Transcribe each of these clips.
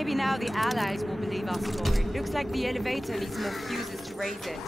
Maybe now the Allies will believe our story. Looks like the elevator needs more fuses to raise it.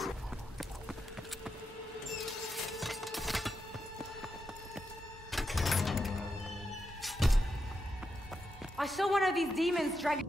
I saw one of these demons drag...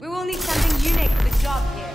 We will need something unique for the job here.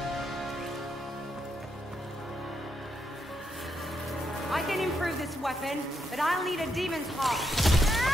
I can improve this weapon, but I'll need a demon's heart. Ah!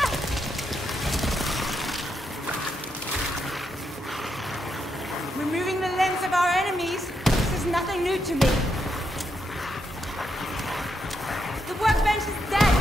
Removing the lens of our enemies, this is nothing new to me. The workbench is dead!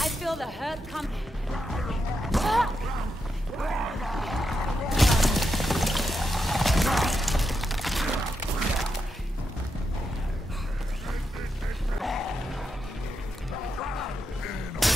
I feel the hurt come... Ah!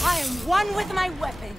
I am one with my weapon.